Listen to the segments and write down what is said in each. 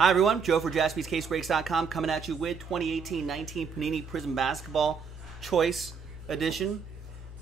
Hi, everyone. Joe for jaspyscasebreaks.com coming at you with 2018-19 Panini Prizm Basketball Choice Edition.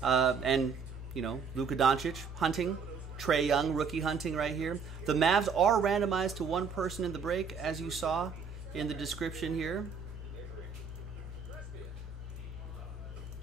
Uh, and, you know, Luka Doncic hunting. Trae Young rookie hunting right here. The Mavs are randomized to one person in the break, as you saw in the description here.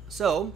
So,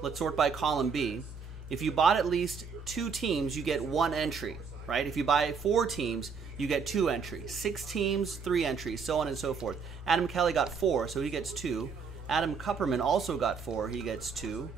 let's sort by column B. If you bought at least two teams, you get one entry, right? If you buy four teams, you get two entries. Six teams, three entries, so on and so forth. Adam Kelly got four, so he gets two. Adam Kupperman also got four, he gets two.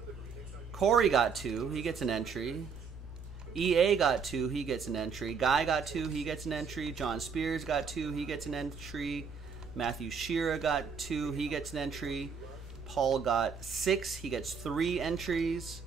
Corey got two, he gets an entry. EA got two, he gets an entry. Guy got two, he gets an entry. John Spears got two, he gets an entry. Matthew Shearer got two, he gets an entry. Paul got six, he gets three entries.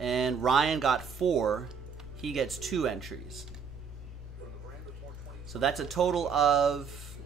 And Ryan got four, he gets two entries. So that's a total of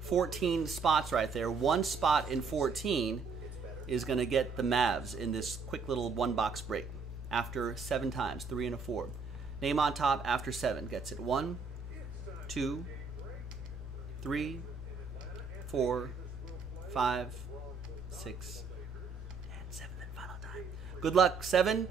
14 spots right there. One spot in 14 is going to get the Mavs in this quick little one box break after seven times, three and a four. Name on top after seven gets it. One, two, three, four, five, six, and seven. Then final time. Good luck. Seven.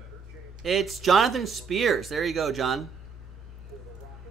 It's Jonathan Spears. There you go, John.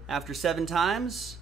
After seven times,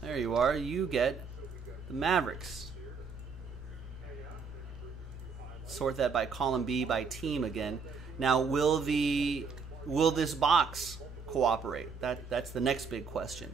there you are. You get the Mavericks. Sort that by column B by team again. Now, will the will this box cooperate? That that's the next big question.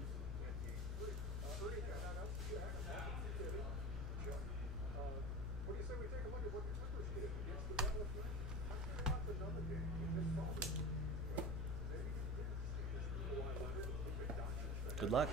Good luck.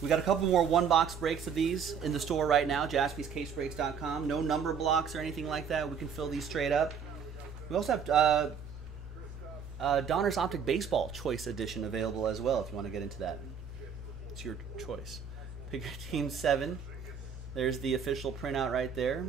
We got a couple more one box breaks of these in the store right now, jaspyscasebreaks.com. No number blocks or anything like that. We can fill these straight up. We also have uh, uh, Donruss Optic Baseball Choice Edition available as well if you want to get into that. It's your choice. Pick your team seven. There's the official printout right there.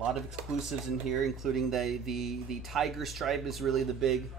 A lot of exclusives in here, including the the the tiger stripe is really the big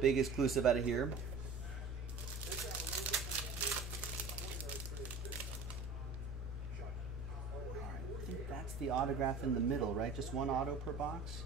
big exclusive out of here. I think that's the autograph in the middle, right? Just one auto per box.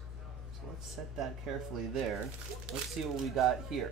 So let's set that carefully there. Let's see what we got here.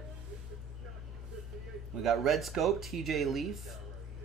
We got Red Scope, TJ Leaf,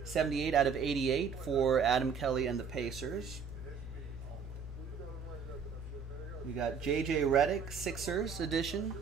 78 out of 88 for Adam Kelly and the Pacers. We got JJ Redick, Sixers edition.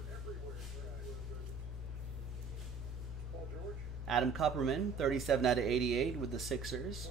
Adam Kupperman, 37 out of 88 with the Sixers.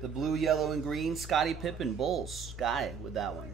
The blue, yellow, and green, Scottie Pippen, Bulls, guy with that one.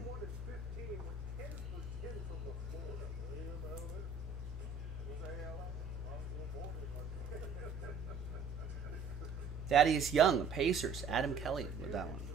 Thaddeus Young, Pacers, Adam Kelly with that one.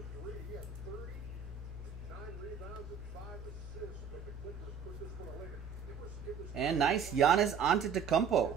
And nice Giannis Antetokounmpo.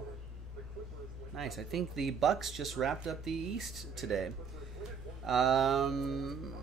Nice. I think the Bucks just wrapped up the East today. Um,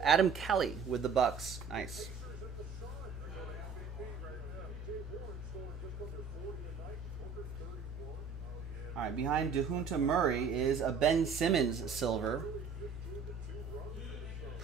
Adam Kelly with the Bucks. Nice. All right, behind Dejounte Murray is a Ben Simmons silver.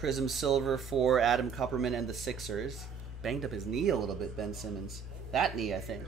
Prizm silver for Adam Kupperman and the Sixers. Banged up his knee a little bit, Ben Simmons. That knee, I think.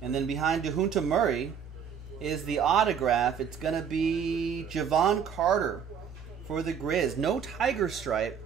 And then behind Dejounte Murray is the autograph. It's going to be Jevon Carter for the Grizz. No tiger stripe,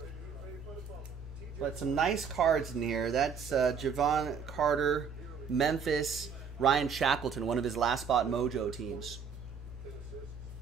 but some nice cards in here. That's uh, Jevon Carter, Memphis, Ryan Shackleton, one of his last spot mojo teams.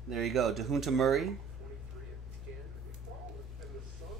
There you go. Dejounte Murray.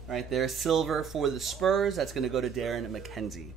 Right there, silver for the Spurs. That's going to go to Darren McKenzie.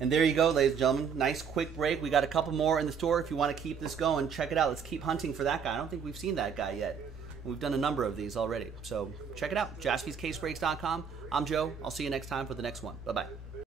And there you go, ladies and gentlemen. Nice quick break. We got a couple more in the store. If you want to keep this going, check it out. Let's keep hunting for that guy. I don't think we've seen that guy yet. We've done a number of these already. So check it out. JaspysCaseBreaks.com. I'm Joe. I'll see you next time for the next one. Bye bye.